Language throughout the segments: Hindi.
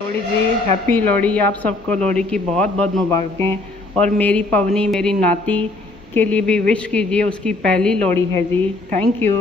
लोड़ी जी हैप्पी लोड़ी आप सबको लोड़ी की बहुत बहुत मुबारकें। और मेरी पवनी, मेरी नाती के लिए भी विश कीजिए, उसकी पहली लोड़ी है जी। थैंक यू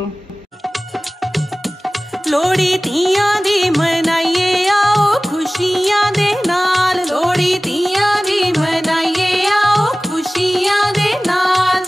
लोड़ी दिया दी मनाइए, आओ खुशियाँ दे नाल। लोड़ी दिया दी मनाइए, आओ खुशियाँ दे नाल।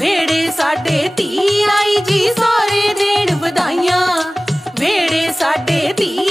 वेड़े साडे ती आई जी, सारे देन बधाइयाँ। वेड़े साडे ती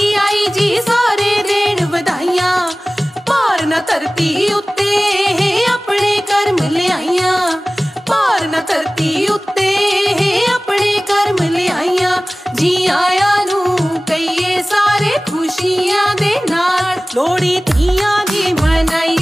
ਜੀ ਆਇਆਂ ਨੂੰ ਕਈਏ ਸਾਰੇ ਖੁਸ਼ੀਆਂ ਦੇ ਨਾਲ ਲੋੜੀ ਧੀਆਂ ਦੀ ਮਨਾਈ